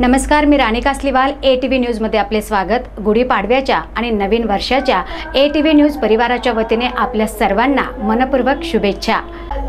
नमस्कार मी Rani Kasliwal A T V न्यूजमध्ये आपले स्वागत. गुढीपाडव्याच्या आणि नवीन वर्षाच्या ए टी व्ही न्यूज परिवाराच्या वतीने आपल्या सर्वांना मनपूर्वक शुभेच्छा.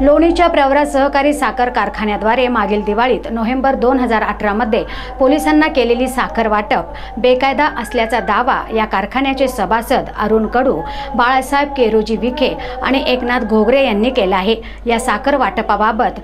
लोणीच्या प्रवरा सहकारी साखर कारखान्याद्वारे मागील दिवाळीत नोव्हेंबर दोन हजार अठरामध्ये पोलिसांना केलेली साखर वाटप बेकायदा असल्याचा दावा या कारखान्याचे सभासद अरुण कडू बाळासाहेब केरोजी विखे आणि एकनाथ घोगरे यांनी केला आहे. या साखर वाटपाबाबत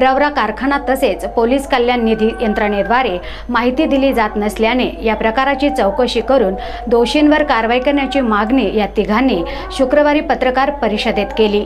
प्रवरा कारखाना तसेच पोलीस कल्याण निधी यंत्रणेद्वारे माहिती दिली जात नसल्याने या प्रकाराची चौकशी करून दोषींवर कारवाई करण्याची मागणी या तिघांनी शुक्रवारी पत्रकार परिषदेत केली.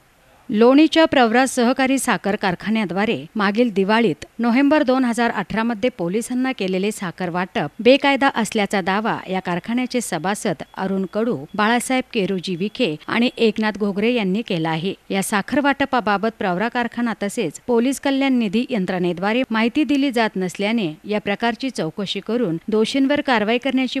लोणीच्या प्रवरा सहकारी साखर कारखान्याद्वारे मागील दिवाळीत नोव्हेंबर दोन हजार अठरामध्ये पोलिसांना केलेले साखर वाटप बेकायदा असल्याचा दावा या कारखान्याचे सभासद अरुण कडू बाळासाहेब केरुजी विखे आणि एकनाथ घोगरे यांनी केला आहे. या साखर वाटपाबाबत प्रवरा कारखाना तसेच पोलीस कल्याण निधी यंत्रणेद्वारे माहिती दिली जात नसल्याने या प्रकारची चौकशी करून दोषींवर कारवाई करण्याची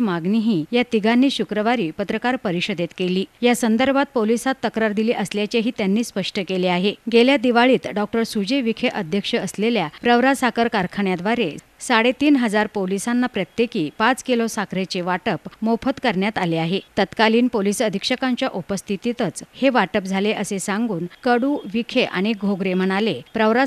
मागणीही या तिघांनी शुक्रवारी पत्रकार परिषदेत केली. या संदर्भात पोलिसात तक्रार दिली असल्याचेही त्यांनी स्पष्ट केले आहे. गेल्या दिवाळीत डॉक्टर सुजय विखे अध्यक्ष असलेल्या प्रवरा साखर कारखान्याद्वारे साडेतीन हजार पोलिसांना प्रत्येकी पाच किलो साखरेचे वाटप मोफत करण्यात आले आहे. तत्कालीन पोलीस अधीक्षकांच्या उपस्थितीतच हे वाटप झाले असे सांगून कडू विखे आणि घोगरे म्हणाले प्रवरा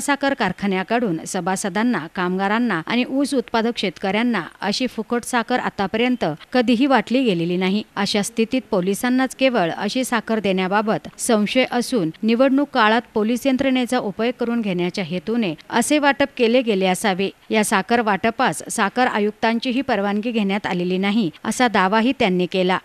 साखर कारखान्याकडून सभासदांना कामगारांना आणि ऊस उत्पादक शेतकऱ्यांना अशी फुकट साखर आतापर्यंत कधीही वाटली गेलेली नाही. अशा स्थितीत पोलिसांनाच केवळ अशी साखर देण्याबाबत संशय असून निवडणूक काळात पोलीस यंत्रणेचा उपयोग करून घेण्याच्या हेतूने असे वाटप केले गेले असावे. या साखर वाटपास साखर आयुक्तांचीही परवानगी घेण्यात आलेली नाही असा दावाही त्यांनी केला.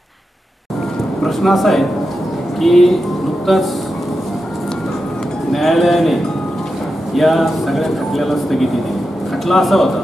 प्रश्न असा आहे की नुकताच न्यायालयाने या सगळ्या खटल्याला स्थगिती दिली. खटला असा होता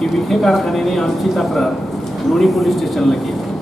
की विखे कारखान्याने आमची तक्रार लोणी पोलीस स्टेशनला केली.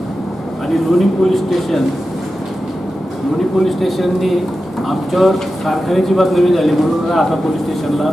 आणि Loni police station Loni police स्टेशनने आमच्यावर कारखान्याची बदनामी झाली म्हणून आता पोलीस स्टेशनला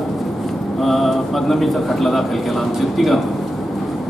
बदनामीचा खटला दाखल केला आमच्या तिघांना.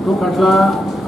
तो खटला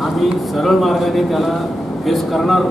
आम्ही सरळ मार्गाने त्याला फेस करणार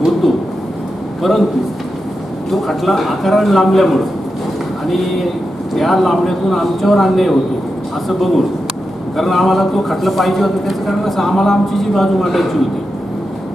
होतो. परंतु तो खटला आकाराने लांबल्यामुळं आणि त्या लांबण्यातून आमच्यावर अन्याय होतो असं बघून. कारण आम्हाला तो खटला पाहिजे होता त्याचं कारण असं आम्हाला आमची जी बाजू मांडायची होती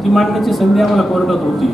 ती मांडण्याची संधी आम्हाला कोर्टात होती.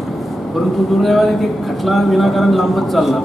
परंतु दुर्दैवाने ते खटला विनाकारण लांबत चालला.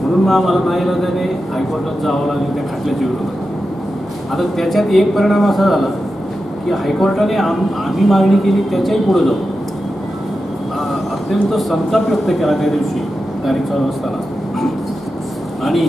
म्हणून मग आम्हाला नाईलाजाने हायकोर्टात जावं लागलं त्या खटल्याच्या विरोधात. आता त्याच्यात एक परिणाम असा झाला की हायकोर्टाने आम आम्ही मागणी केली त्याच्याही पुढे जाऊ अत्यंत संताप व्यक्त केला त्या दिवशी तारीख चालू असताना. आणि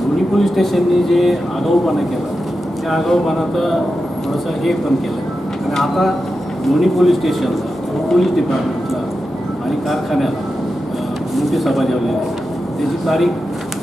दोन्ही पोलीस स्टेशनने जे आगाऊपणा केला त्या आगाऊपणाचं थोडंसं हे पण केलं. आणि आता दोन्ही पोलीस स्टेशनला पोलीस डिपार्टमेंटला आणि कारखान्याला मोठी सभा बजावलेली त्याची तारीख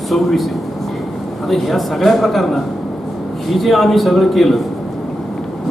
सव्वीस आहे. आता ह्या सगळ्या प्रकरणात हे जे आम्ही सगळं केलं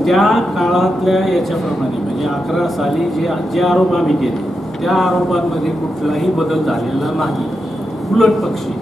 त्या काळातल्या याच्याप्रमाणे म्हणजे अकरा साली जे जे आरोप आम्ही केले त्या आरोपांमध्ये कुठलाही बदल झालेला नाही. उलट पक्षी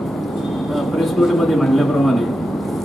प्रेस नोटमध्ये म्हणल्याप्रमाणे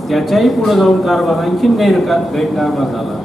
त्याच्याही पुढं जाऊन कारभार आणखीन गैरकार गैरकारभार झाला.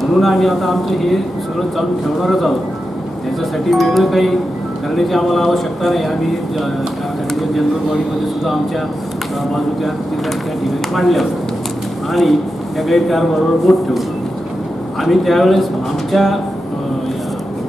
म्हणून आम्ही आता आमचं हे सगळं चालू ठेवणारच आहोत. त्याच्यासाठी वेगळं काही करण्याची आम्हाला आवश्यकता नाही. आम्ही ज- जनरल बॉडीमध्ये सुद्धा आमच्या बाजूच्या त्या ठिकाणी मांडल्या होत्या आणि त्या त्याबरोबर बोट ठेवतो आम्ही त्यावेळेस आमच्या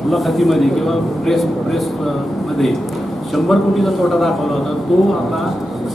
मुलाखतीमध्ये किंवा प्रेस प्रेस मध्ये शंभर कोटीचा तोटा दाखवला होता. तो आता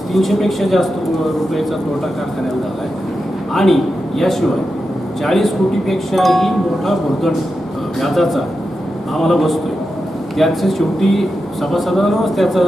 तीनशेपेक्षा जास्त रुपयाचा तोटा कारखान्याला झाला आहे आणि याशिवाय चाळीस कोटीपेक्षाही मोठा भोर्दंड व्याजाचा आम्हाला बसतोय. त्याचं शेवटी सभासदांवरच त्याचा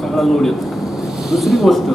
सगळा लोड येतो. दुसरी गोष्ट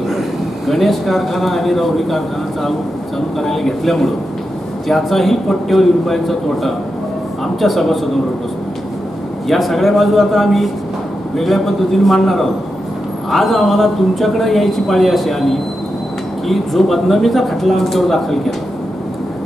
गणेश कारखाना आणि रावरी कारखाना चालू चालू करायला घेतल्यामुळं त्याचाही कोट्यवधी रुपयांचा तोटा आमच्या सभासदांवर बसतो. या सगळ्या बाजू आता आम्ही वेगळ्या पद्धतीने मांडणार आहोत. आज आम्हाला तुमच्याकडे यायची पाळी अशी आली की जो बदनामीचा खटला आमच्यावर दाखल केला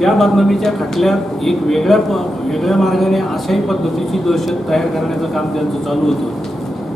त्या बदनामीच्या खटल्यात एक वेगळ्या प वेगळ्या मार्गाने अशाही पद्धतीची दहशत तयार करण्याचं काम त्यांचं चालू होतं.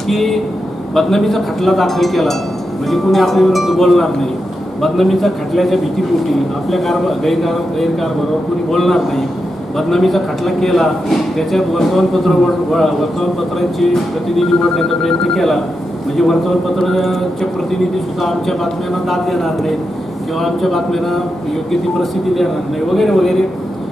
की बदनामीचा खटला दाखल केला म्हणजे कोणी आपल्या विरुद्ध बोलणार नाही. बदनामीचा खटल्याच्या भीतीपोटी आपल्या कारभार गैरकार गैरकारभारावर कोणी बोलणार नाही. बदनामीचा खटला केला त्याच्यात वर्तमानपत्र व- वर्तमानपत्रांची प्रतिनिधी ओढण्याचा प्रयत्न केला म्हणजे वर्तमानपत्राच्या प्रतिनिधीसुद्धा आमच्या बातम्यांना दाद देणार नाहीत. किंवा आमच्या बातम्यांना योग्य ती प्रसिद्धी देणार नाही वगैरे वगैरे.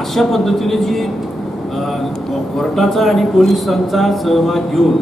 अशा पद्धतीने जी कोर्टाचा आणि पोलिसांचा सहभाग घेऊन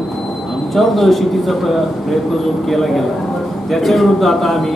आमच्यावर दहशतीचा प्र प्रयत्न जो केला गेला त्याच्या विरुद्ध आता आम्ही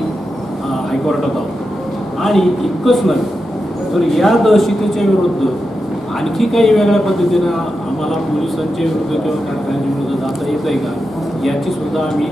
हायकोर्टात आहोत. आणि इतकंच नाही तर या दहशतीच्या विरुद्ध आणखी काही वेगळ्या पद्धतीनं आम्हाला पोलिसांच्या विरुद्ध किंवा कारखान्यांच्या विरुद्ध जाता येत आहे का याची सुद्धा आम्ही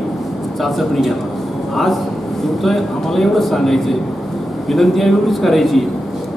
चाचपणी घेणार आज फक्त आम्हाला एवढंच सांगायचं आहे विनंती एवढीच करायची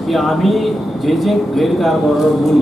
की आम्ही जे जे गैरकारभारावर बोलू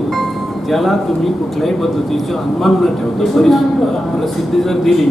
त्याला तुम्ही कुठल्याही पद्धतीचे अनुमान न ठेवता प्रसिद्धी जर दिली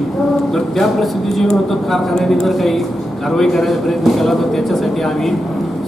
तर त्या प्रसिद्धीच्या विरुद्ध कारखान्याने जर काही कारवाई करायचा प्रयत्न केला तर त्याच्यासाठी आम्ही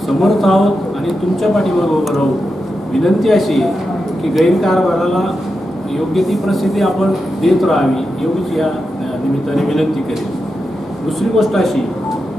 समर्थ आहोत आणि तुमच्या पाठीमागे उभं राहू. विनंती अशी आहे की गैरकारभाराला योग्य ती प्रसिद्धी आपण देत राहावी एवढीच या निमित्ताने विनंती करेल दुसरी गोष्ट अशी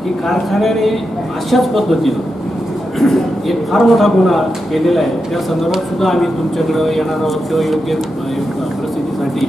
की कारखान्याने अशाच पद्धतीनं एक फार मोठा गुन्हा केलेला आहे. त्या संदर्भात सुद्धा आम्ही तुमच्याकडं येणार आहोत किंवा योग्य प्रसिद्धीसाठी प्रसिद्धीसाठी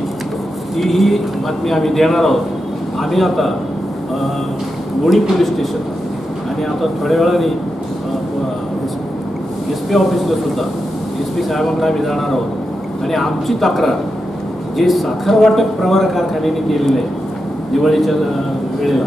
तीही बातमी आम्ही देणार आहोत. आम्ही आता लोणी पोलीस स्टेशन आणि आता थोड्या वेळाने एस पी ऑफिसला सुद्धा एस पी साहेबांकडे आम्ही जाणार आहोत. आणि आमची तक्रार जे साखर वाटप प्रवार कारखान्याने केलेलं आहे दिवाळीच्या वेळेला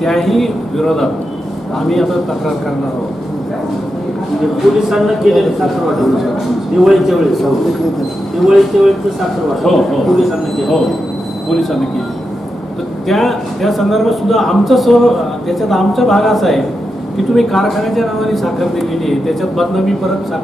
त्याही विरोधात आम्ही आता तक्रार करणार आहोत. म्हणजे पोलिसांना केलेलं साखर वाटप. दिवाळीच्या वेळेस दिवाळीच्या वेळेस साखर हो वाटप. हो पोलिसांना हो केलं पोलिसांनी केली तर त्या त्या संदर्भात सुद्धा आमचं सह त्याच्यात आमचा भाग असा आहे की तुम्ही कारखान्याच्या नावाने साखर दिलेली आहे. त्याच्यात बदनामी परत सा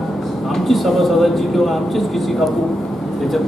आमची सभासदांची किंवा आमचीच किसी कापू त्याच्यात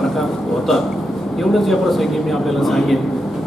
प्रकार होतात. एवढंच या प्रसंगी मी आपल्याला सांगेन.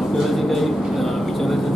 आपल्याला जे काही विचारायचं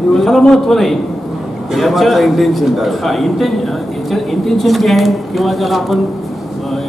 ते ह्याला महत्त्व नाही. इंटेन्शन हा इंटेन याच्या इंटेन्शन बिहाइंड किंवा ज्याला आपण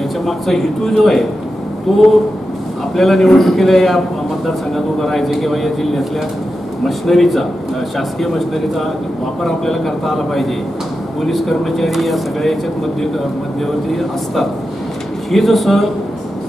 याच्या मागचा हेतू जो आहे तो आपल्याला निवडणुकीला या मतदारसंघात उभं राहायचं किंवा या जिल्ह्यातल्या मशिनरीचा शासकीय मशिनरीचा वापर आपल्याला करता आला पाहिजे. पोलीस कर्मचारी या सगळ्या याच्यात मध्य मध्यवर्ती असतात. हे जसं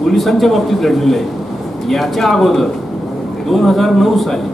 पोलिसांच्या बाबतीत घडलेलं आहे याच्या अगोदर दोन हजार नऊ साली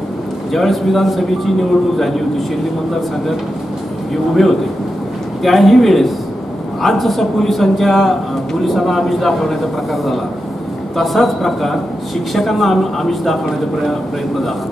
ज्यावेळेस विधानसभेची निवडणूक झाली होती शिर्डी मतदारसंघात जे उभे होते त्याही वेळेस आज जसा पोलिसांच्या पोलिसांना आमिष दाखवण्याचा प्रकार झाला तसाच प्रकार शिक्षकांना आम आमिष दाखवण्याचा प्र प्रयत्न झाला.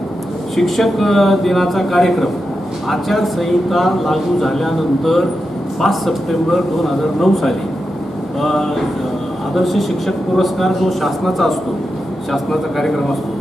शिक्षक दिनाचा कार्यक्रम आचारसंहिता लागू झाल्यानंतर पाच सप्टेंबर दोन हजार नऊ साली आदर्श शिक्षक पुरस्कार जो शासनाचा असतो शासनाचा कार्यक्रम असतो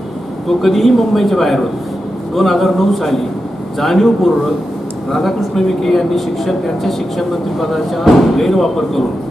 तो कधीही मुंबईच्या बाहेर होतो दोन हजार नऊ साली जाणीवपूर्वक राधाकृष्ण विखे यांनी शिक्षक त्यांच्या शिक्षण मंत्रिपदाचा गैरवापर करून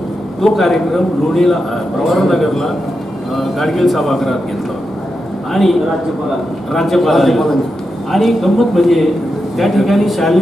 तो कार्यक्रम लोणीला प्रवरानगरला अ, गाडगीळ सभागृहात घेतला होता. आणि राज्यपालांना. राज्यपालांनी. आणि गंमत म्हणजे त्या ठिकाणी शाली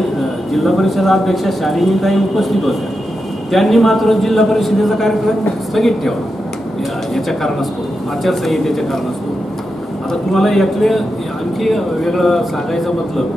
जिल्हा परिषद अध्यक्षा शालिनीताई उपस्थित होत्या. त्यांनी मात्र जिल्हा परिषदेचा कार्यक्रम स्थगित ठेवला. या- याच्या कारणास्तव आचारसंहितेच्या कारणास्तव. आता तुम्हाला यातले आणखी वेगळं सांगायचं मतलब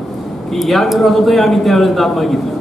की या विरोधातही आम्ही त्यावेळेस दाद मागितली.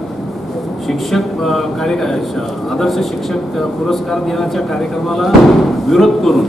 शिक्षक कार्य श- आदर्श शिक्षक पुरस्कार देण्याच्या कार्यक्रमाला विरोध करून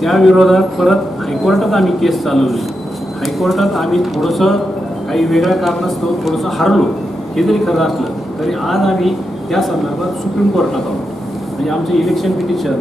त्या विरोधात परत हायकोर्टात आम्ही केस चालवली. हायकोर्टात आम्ही थोडंसं काही वेगळ्या कारणास्तव थोडंसं हारलो हे जरी खरं असलं तरी आज आम्ही त्या संदर्भात सुप्रीम कोर्टात आहोत. म्हणजे आमचे इलेक्शन पिटिशन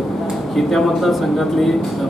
हे त्या मतदारसंघातले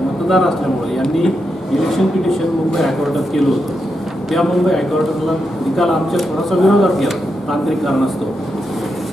मतदार असल्यामुळे यांनी इलेक्शन पिटिशन मुंबई हायकोर्टात केलं होतं. त्या मुंबई हायकोर्टाला निकाल आमच्या थोडासा विरोधात गेला. तांत्रिक कारणास्तव.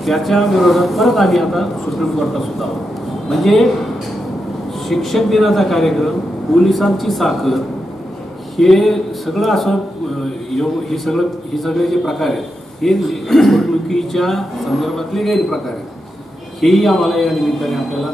त्याच्या विरोधात परत आम्ही आता सुप्रीम कोर्टात सुद्धा आहोत. म्हणजे शिक्षक दिनाचा कार्यक्रम पोलिसांची साखर हे सगळं असं हे सगळं हे सगळे जे प्रकार आहेत हे निवडणुकीच्या संदर्भातले गैरप्रकार आहेत. हेही आम्हाला या निमित्ताने आपल्याला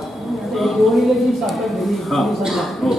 हां हो.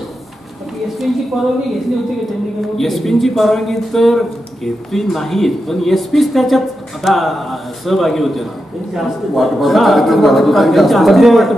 एसपीची परवानगी घेतली होती का त्यांनी? परवानगी तर घेतली नाहीच पण एस पीच त्याच्यात आता सहभागी होते ना.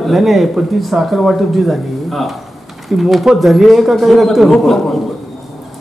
नाही नाही पण ती साखर वाटप जी झाली हा. ती मोफत झाली आहे का काही मोफत-.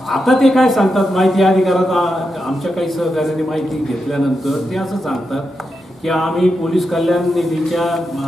आता ते काय सांगतात माहिती अधिकारात आमच्या काही सहकार्याने माहिती घेतल्यानंतर ते असं सांगतात की आम्ही पोलीस कल्याण निधीच्या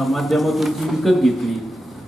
माध्यमातून ती विकत घेतली.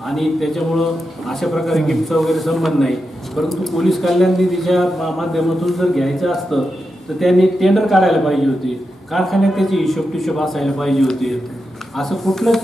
आणि त्याच्यामुळं अशा प्रकारे गिफ्टचा वगैरे संबंध नाही. परंतु पोलीस कल्याण निधीच्या माध्यमातून जर घ्यायचं असतं तर त्यांनी टेंडर काढायला पाहिजे होते. कारखान्यात त्याची हिशोब टिशोब असायला पाहिजे होते. असं कुठलंच?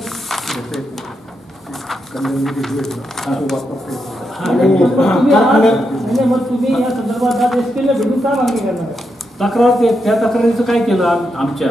तक्रार ते त्या तक्रारीचं काय केलं आम- आमच्या?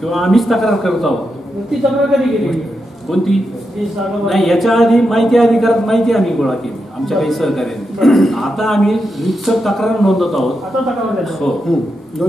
किंवा आम्हीच तक्रार करत आहोत. ती तक्रार कधी केली? कोणती? नाही याच्या आधी माहिती अधिकारात माहिती आम्ही गोळा केली आमच्या काही सहकार्याने. आता आम्ही रितसर तक्रार नोंदवत आहोत. आता तक्रार द्यायची. हो.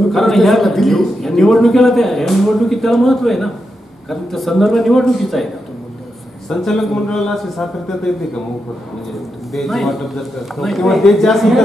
कारण ह्या ह्या निवडणुकीला त्या ह्या निवडणुकीत त्याला महत्त्व आहे ना. कारण त्या संदर्भ निवडणुकीचा आहे ना संचालक मंडळाला असे सातत्यात येते का मोफत म्हणजे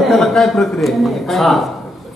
त्याला काय प्रक्रिया म्हणजे हा काय?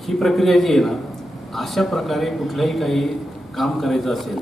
ही. प्रक्रिया जी आहे ना अशा प्रकारे कुठलंही काही काम करायचं असेल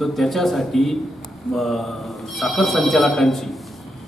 तर त्याच्यासाठी म, साखर संचालकांची.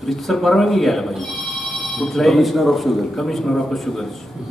रितसर परवानगी घ्यायला पाहिजे. कुठल्याही commissioner of sugar commissioner of sugar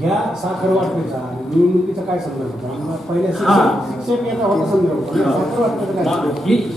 या साखर वाटणीचा निवडणुकीचा काय संदर्भ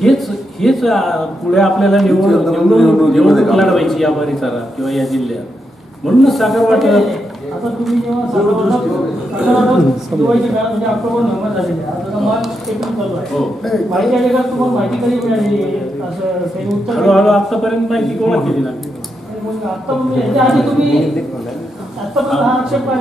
हेच हेच पुढे आपल्याला निवडणूक निवडणूक. लढवायची या परिसरात किंवा या जिल्ह्यात. म्हणूनच साखर वाटप आता तुम्ही जेव्हा दिवाळीच्या काळात म्हणजे ऑक्टोबर नोव्हेंबर झालेले आहे. आता मार्च एप्रिल चालू आहे. हो. माहिती आली का? तुम्हाला माहिती कधी मिळाली? असं काही उत्तर हळूहळू आतापर्यंत माहिती गोळा केली आता म्हणजे आधी तुम्ही हा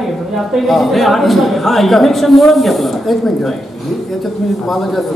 म्हणजे आता हा घेतला. इलेक्शन मुळच घेतला. एक मिनिट. नाही. हे- याच्यात मी मला जास्त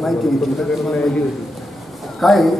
माहिती. काय आहे,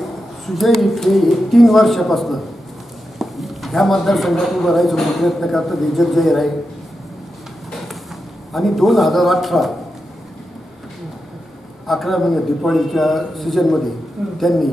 सुजय इथे हे तीन वर्षापासून ह्या मतदारसंघात उभं राहायचं प्रयत्न करतात जग जाहीर आहे आणि दोन हजार अठरा अकरा महिने दिपावलीच्या सीझनमध्ये त्यांनी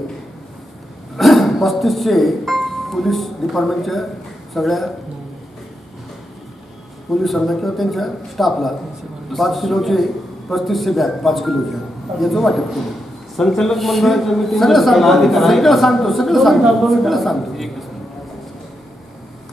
पस्तीसशे पोलीस डिपार्टमेंटच्या सगळ्या पोलिसांना किंवा त्यांच्या स्टाफला पाच किलोचे पस्तीसशे बॅग पाच किलोच्या याचं वाटप केलं. संचालक सगळं सांगतो सगळं? सांगतो सगळं सांगतो सगळं सांगतो.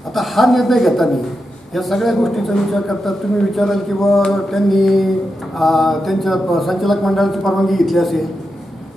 आता हा निर्णय घेताना या सगळ्या गोष्टीचा विचार करतात तुम्ही विचाराल की बुवा त्यांनी त्यांच्या संचालक मंडळाची परवानगी घेतली असेल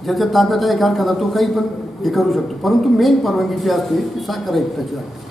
ज्याच्या ताब्यात आहे कारखाना तो काही पण हे करू शकतो. परंतु मेन परवानगी जी असते ती साखर आयुक्ताची असते.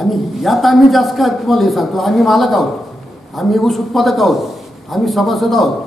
आणि यात आम्ही जास्त काय तुम्हाला हे सांगतो आम्ही मालक आहोत. आम्ही ऊस उत्पादक आहोत. आम्ही सभासद आहोत.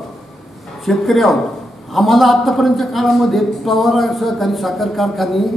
शेतकरी आहोत. आम्हाला आत्तापर्यंतच्या काळामध्ये पवार सहकारी साखर कारखाने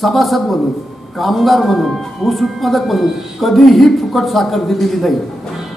सभासद म्हणून कामगार म्हणून ऊस उत्पादक म्हणून कधीही फुकट साखर दिलेली नाही.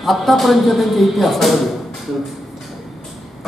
आत्तापर्यंतच्या त्यांच्या इतिहासामध्ये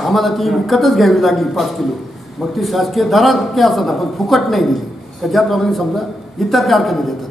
आम्हाला ती विकतच घ्यावी लागली पाच किलो. मग ती शासकीय दरात ते असताना पण फुकट नाही दिली. का ज्याप्रमाणे समजा इतर कारखाने देतात.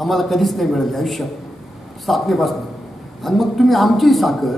आम्हाला कधीच नाही मिळाली आयुष्यात स्थापनेपासून आणि मग तुम्ही आमची साखर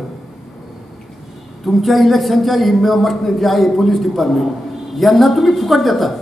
तुमच्या इलेक्शनच्या मशनरी जे आहे पोलीस डिपार्टमेंट यांना तुम्ही फुकट देता.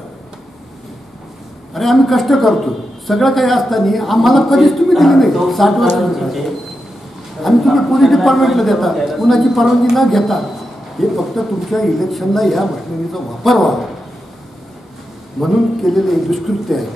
अरे आम्ही कष्ट करतो. सगळं काही असताना आम्हाला कधीच तुम्ही दिली नाही. साठ वर्ष आणि तुम्ही पोलीस डिपार्टमेंटला देता? कुणाची परवानगी न घेता? हे फक्त तुमच्या इलेक्शनला ह्या मशिनरीचा वापर व्हावा. म्हणून केलेले दुष्कृत्य आहे.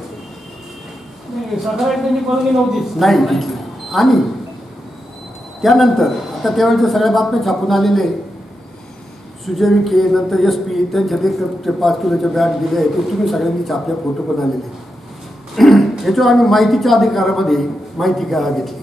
नाही, आणि त्यानंतर आता त्यावेळेच्या सगळ्या बातम्या छापून आलेले. सुजय विखे नंतर एस पी त्यांच्यात एक ते पाच किलोच्या बॅग दिले आहे ते तुम्ही सगळ्यांनी छापल्या फोटो पण आलेले. याच्यावर आम्ही माहितीच्या अधिकारामध्ये माहिती का घेतली.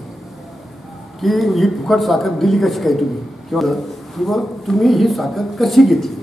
की ही फुकट साखर दिली कशी काय तुम्ही? किंवा किंवा तुम्ही ही साखर कशी घेतली?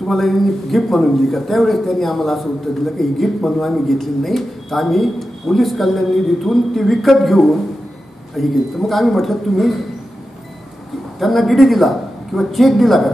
तुम्हाला यांनी गिफ्ट म्हणून दिली का? त्यावेळेस त्यांनी आम्हाला असं उत्तर दिलं की ही गिफ्ट म्हणून आम्ही घेतलेली नाही. तर आम्ही पोलीस कल्याण निधीतून ती विकत घेऊन ही गेली तर मग आम्ही म्हटलं तुम्ही त्यांना डीडी दिला किंवा चेक दिला का?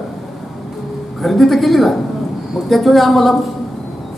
खरेदी तर केली ना. मग त्याच्यावर आम्हाला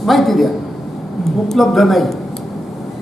माहिती द्या. उपलब्ध नाही.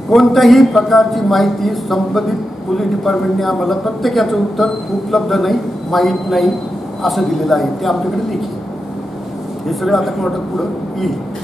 कोणत्याही प्रकारची माहिती संबंधित पोलीस डिपार्टमेंटने आम्हाला प्रत्येकाचं उत्तर उपलब्ध नाही माहीत नाही असं दिलेलं आहे. ते आमच्याकडे लेखी. हे सगळं आता वाटत पुढं येईल.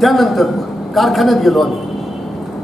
त्यानंतर कारखान्यात गेलो आम्ही.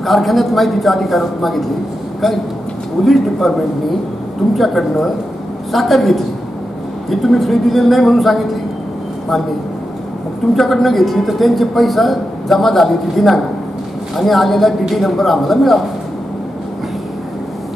कारखान्यात माहितीच्या अधिकारात मागितली. काय? पोलीस डिपार्टमेंटनी तुमच्याकडनं साखर घेतली. ही तुम्ही फ्री दिलेली नाही म्हणून सांगितली. मान्य मग तुमच्याकडनं घेतली तर त्यांचे पैसा जमा झाले ती दिनांक. आणि आलेला डी डी नंबर आम्हाला मिळाला.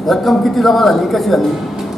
रक्कम किती जमा झाली कशी झाली?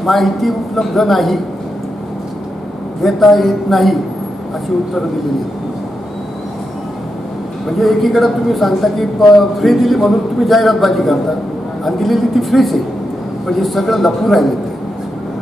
माहिती उपलब्ध नाही. घेता येत नाही अशी उत्तरं दिलेली आहेत. म्हणजे एकीकडे तुम्ही सांगता की फ्री दिली म्हणून तुम्ही जाहिरातबाजी करता आणि दिलेली ती फ्रीच आहे. म्हणजे सगळं लपून राहिले ते.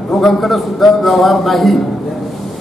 दोघांकडे सुद्धा व्यवहार नाही.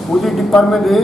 पोलीस डिपार्टमेंट हे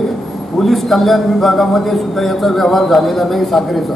पोलीस कल्याण विभागामध्ये सुद्धा याचा व्यवहार झालेला नाही साखरेचा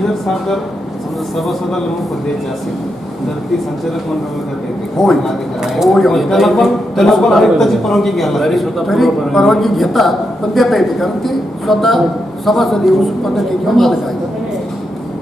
ही जर साखर समजा सभासदाला मोफत द्यायची असेल तर ती संचालक मंडळाला देता येते होय. अधिकार आहे. होय, होय. त्याला पण त्याला पण आयुक्ताची परवानगी घ्यायला लागते. तरी परवानगी घेतात पण देता येते कारण ते स्वतः सभासद येऊ पद्धती किंवा मालक आहे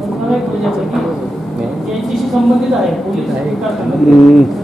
पण मला एक विचारायचं की याच्याशी संबंधित आहे पोलीस कारखाना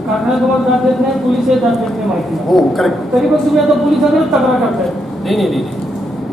कारखाना तुम्हाला जात देत नाही पोलीस हे जात देत नाही माहिती. हो करेक्ट तरी पण तुम्ही आता पोलिसांकडे तक्रार करताय नाही नाही नाही नाही.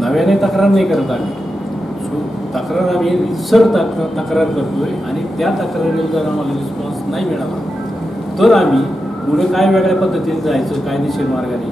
नव्याने तक्रार नाही करत आम्ही तक्रार आम्ही सर तक्रार तक्रार करतोय आणि त्या तक्रारीला जर आम्हाला रिस्पॉन्स नाही मिळाला. तर आम्ही पुढे काय वेगळ्या पद्धतीने जायचं कायदेशीर मार्गाने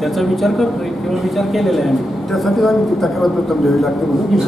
त्याचा विचार करतोय किंवा विचार केलेला आहे आम्ही. त्यासाठी आम्ही ती तक्रार प्रथम द्यावी लागते म्हणून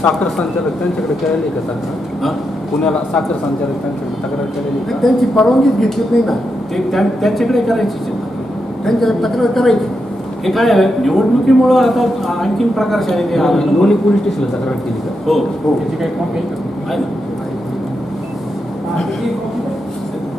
साखर संचालक त्यांच्याकडे केलेली का तक्रार? हां? पुण्याला साखर संचालक त्यांच्याकडे तक्रार केलेली त्यांची परवानगीच घेतली नाही ना. ते त्या त्यांच्याकडे करायची चिंता त्यांच्याकडे तक्रार करायची. हे काय निवडणुकीमुळं आता आणखीन प्रकार शाळेने आला दोन्ही पोलीस स्टेशनला तक्रार केली का? हो. हो. त्याची काही कॉपी आहे ना.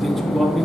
त्यांची कॉपी.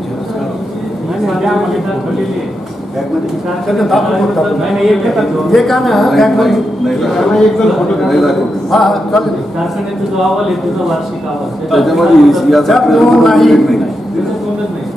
हे का ना बँकमध्ये त्याला एक जण फोटो काढला. हा हा चालेल. ना. कारखान्याचा जो अहवाल आहे तुझा वार्षिक अहवाल. त्याच्यामध्ये याचा त्यात नोंद नाही. नाही.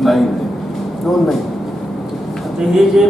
नाही दोन नाही. आता हे जे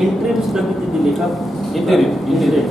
एंट्री स्थगिती दिली का? इंटेरियर इंटेरियर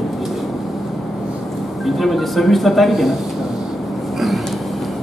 इंटेरियर म्हणजे सव्वीसला तारीख आहे ना?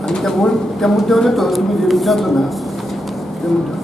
आणि त्यामुळे त्या मुद्द्यावर येतो. तुम्ही जे विचारलं ना ते मुद्दा.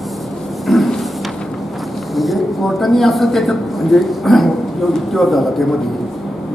म्हणजे कोर्टाने असं त्याच्यात म्हणजे जो युक्तिवाद झाला त्यामध्ये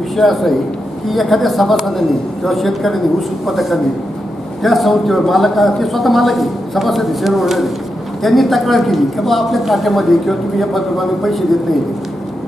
विषय असा आहे की एखाद्या सभासदाने किंवा शेतकऱ्यांनी ऊस उत्पादकांनी त्या संस्थेवर मालका ते स्वतः मालक आहे. सभासद आहे शेअर त्यांनी तक्रार केली की बाबा आपल्या खात्यामध्ये किंवा तुम्ही या पद्धतीने पैसे देत नाही.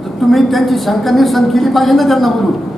तर तुम्ही त्यांची शंका निरसन केली पाहिजे ना त्यांना बोलून.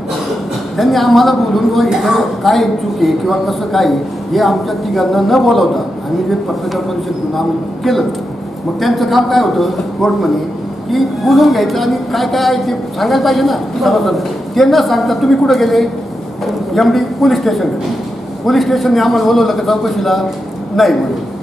त्यांनी आम्हाला बोलून व इथं काय चूक आहे किंवा कसं काय आहे हे आमच्या तिघांना न बोलवता आणि जे पत्रकार परिषद घेऊन आम्ही केलं. मग त्यांचं काम काय होतं? कोर्टमध्ये की बोलून घ्यायचं आणि काय काय आहे ते सांगायला पाहिजे ना. ते न सांगता तुम्ही कुठं गेले? एम डी पोलीस स्टेशनकडे. पोलीस स्टेशनने आम्हाला बोलवलं का चौकशीला? नाही म्हणून.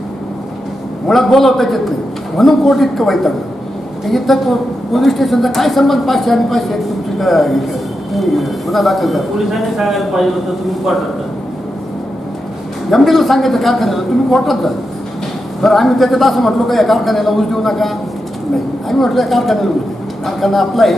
मुळात बोलवताच येत नाही. म्हणून कोर्ट इतकं वैतागलं इथं को- पोलीस स्टेशनचा काय संबंध पाचशे आणि पाचशे तुमची गुन्हा दाखल करा. पोलिसांनी सांगायला पाहिजे होतं तुम्ही कोर्टात जा. एमडीला सांगायचं कारखान्याला तुम्ही कोर्टात जा. बरं आम्ही त्याच्यात असं म्हटलो का या कारखान्याला ऊस देऊ नका? नाही. आम्ही म्हटलं या कारखान्याला ऊस दे कारखाना आपला आहे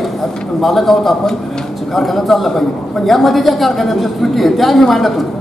मालक आहोत आपण कारखाना चालला पाहिजे. पण यामध्ये ज्या कारखान्याच्या त्रुटी आहे त्या आम्ही मांडत होतो.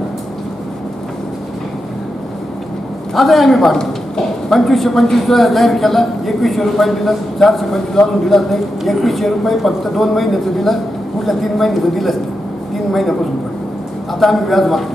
आजही आम्ही मांडतो. पंचवीसशे पंचवीस जाहीर केला एकवीसशे रुपये दिलं चारशे पंचवीस अजून दिलाच नाही. एकवीसशे रुपये फक्त दोन महिन्याचं दिलं पुढल्या तीन महिन्याचं दिलंच नाही. तीन महिन्यापासून पडलं आता आम्ही व्याज मागतो.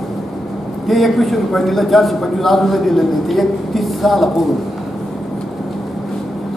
ते एकवीसशे रुपये दिलं चारशे पंचवीस अजूनही दिलं नाही. ते एक तीस सहाला पोहून.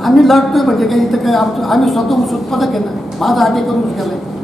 आम्ही लागतोय म्हणजे काही इथं काय आमचं आम्ही स्वतः उत्पादक आहे ना. माझा आटे करूनच ऊस आहे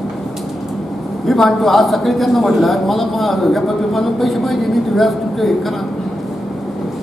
मी मांडतो आज सकाळी त्यांना म्हटलं मला मा- या पद्धतीने पैसे पाहिजे नाही ते व्याज तुमचं हे करा.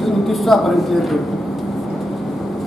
ते तीस सहापर्यंत क्लिअर करतो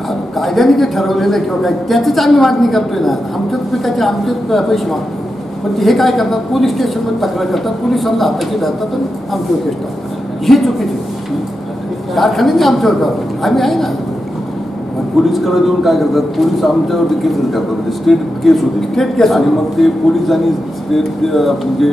आ- कायद्याने जे ठरवलेलं आहे किंवा काय त्याचीच आम्ही मागणी करतोय ना. आमच्याच पिकाचे आमचेच पैसे मागतो. पण ते हे काय करतात? पोलीस स्टेशनमध्ये तक्रार करतात. पोलिसांना हाताची धरतात आणि आमच्यावर केस टाकतात ही चुकीची. कारखान्याने आमच्यावर करतात आम्ही आहे ना. पोलीसकडे देऊन काय करतात? पोलीस आमच्यावरती केसेस करतात. म्हणजे स्टेट केस होती. State case आणि. मग ते पोलीस आणि स्टेट म्हणजे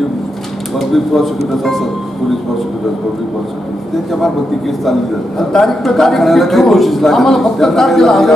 पब्लिक प्रॉसिक्युटर्स असतात पोलीस प्रॉसिक्युटर्स पब्लिक प्रॉसिक्युटर्स त्यांच्या मार्फत ती केस चालली आणि जाते तारीख पे तारीख आम्हाला. फक्त तारखेला हजर.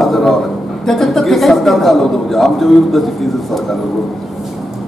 हजर राहावं लागतं. त्याच्यात तर केस सरकार. चालवतं म्हणजे आमच्या विरुद्धची केसेस सरकारवर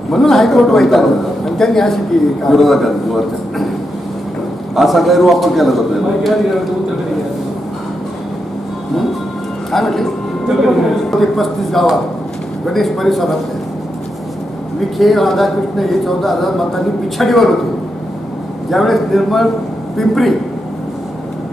म्हणून हायकोर्ट वैतागलं आणि त्यांनी अशी केली का- असा गैरवापर केला जातो? काय म्हटले? पस्तीस गावात गणेश परिसरातले. विखे राधाकृष्ण हे चौदा हजार मतांनी पिछाडीवर होते. ज्यावेळेस निर्मळ पिंपरी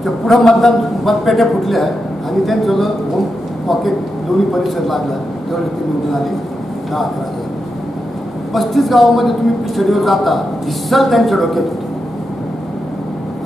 त्या पुढं मतदान मतपेट्या फुटल्या आणि त्यांचं होम पॉकेट दोन्ही परिसर लागला त्यावेळेस ते निवडून आले दहा अकरा हजार. पस्तीस गावामध्ये तुम्ही पिछाडीवर जाता हिस्साल त्यांच्या डोक्यात होतो.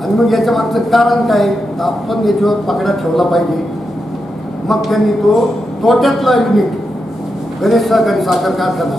आणि मग याच्या मागचं कारण काय? आपण याच्यावर पकडा ठेवला पाहिजे. मग त्यांनी तो तोट्यातला युनिट गणेश सहकारी साखर कारखाना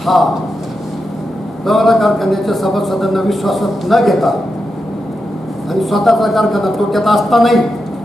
हा दवाला कारखान्याच्या सभासदांना विश्वासात न घेता आणि स्वतःचा कारखाना तोट्यात असतानाही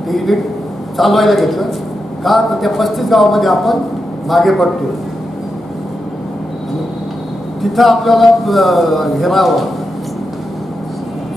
ते युनिट चालवायला घेतलं. का? तर त्या पस्तीस गावामध्ये आपण मागे पडतो तिथं आपल्याला अं, हे राहावं.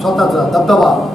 स्वतःचा दबदबा.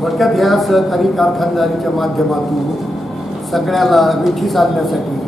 थोडक्यात ह्या सहकारी कारखानदारीच्या माध्यमातून सगळ्याला विठी आणण्यासाठी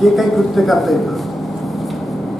जे काही कृत्य करता येतं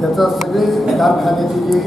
त्याचा सगळे कारखान्याचे जे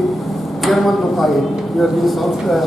चेअरमन लोक आहेत किंवा जे संस्था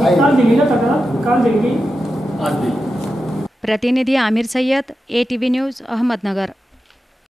प्रतिनिधी Aamir Sayyad A T V news Ahmednagar.